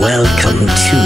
Welcome to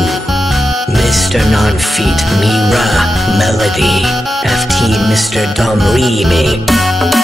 Mr. Non-Feet Mira Melody FT Mr. Dom Remake. 4.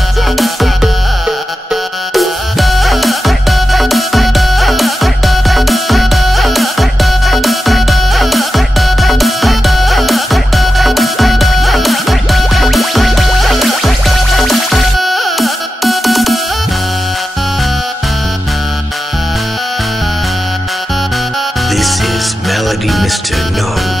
ugly Mr. No.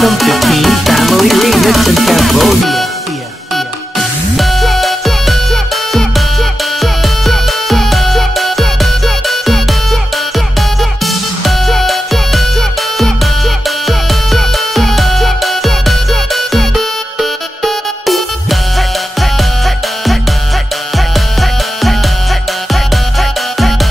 Welcome to Team Family Remix in Cambodia.